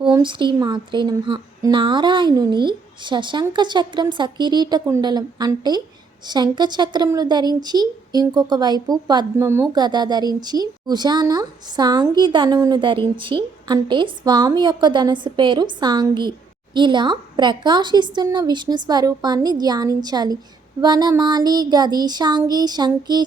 ఓం శ్రీ మాత్రే నమ. నారాయణుని శశంక చక్రం సకిరీట కుండలం అంటే శంఖచక్రములు ధరించి ఇంకొక వైపు పద్మము గద ధరించి భుజాన సాంగి ధనువును ధరించి అంటే స్వామి యొక్క ధనస్సు పేరు సాంగి. ఇలా ప్రకాశిస్తున్న విష్ణు స్వరూపాన్ని ధ్యానించాలి. వనమాలి గదీశాంగి శంకి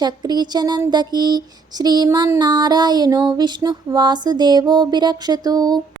చక్రీచనందకి శ్రీమన్నారాయణో విష్ణు వాసుదేవోభిరక్షతు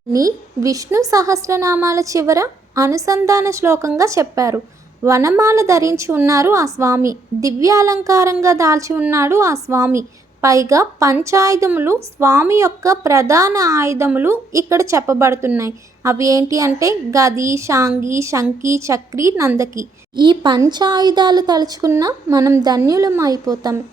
నీ విష్ణు సహస్రనామాల చివర అనుసంధాన శ్లోకంగా చెప్పారు. వనమాల ధరించి ఉన్నారు ఆ స్వామి. దివ్యాలంకారంగా దాల్చి ఉన్నాడు ఆ స్వామి. పైగా పంచాయుధములు స్వామి యొక్క ప్రధాన ఆయుధములు ఇక్కడ చెప్పబడుతున్నాయి. అవి ఏంటి అంటే గది శాంగి శంకి చక్రి నందకి. ఈ పంచాయుధాలు తలుచుకున్న మనం ధన్యులం అయిపోతాం.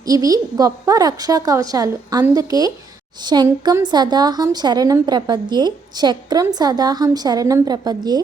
ఇవి గొప్ప రక్షా కవచాలు. అందుకే శంఖం సదాహం శరణం ప్రపద్యే చక్రం సదాహం శరణం ప్రపద్యే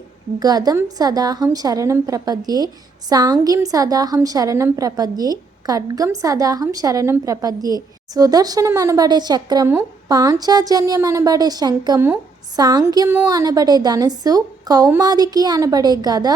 గదం సదాహం శరణం ప్రపద్యే సాంగిం సదాహం శరణం ప్రపద్యే ఖడ్గం సదాహం శరణం ప్రపద్యే. సుదర్శనం అనబడే చక్రము పాంచాజన్యం అనబడే శంఖము సాంగ్యము అనబడే ధనస్సు కౌమాదికి అనబడే గద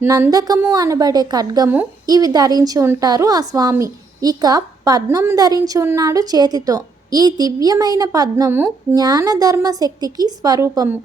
నందకము అనబడే ఖడ్గము ఇవి ధరించి ఉంటారు ఆ స్వామి. ఇక పద్మం ధరించి ఉన్నాడు చేతితో. ఈ దివ్యమైన పద్మము జ్ఞానధర్మ శక్తికి స్వరూపము.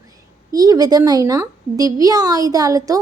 ఈ విధమైన దివ్య ఆయుధాలతో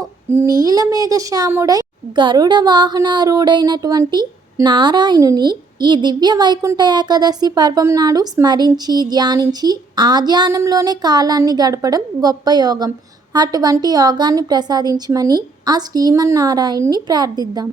నీలమేఘశ్యాముడై గరుడ వాహనారూఢైనటువంటి నారాయణుని ఈ దివ్య వైకుంఠ ఏకాదశి పర్వం నాడు స్మరించి ధ్యానించి ఆ ధ్యానంలోనే కాలాన్ని గడపడం గొప్ప యోగం. అటువంటి యోగాన్ని ప్రసాదించమని ఆ శ్రీమన్నారాయణ్ణి ప్రార్థిద్దాం.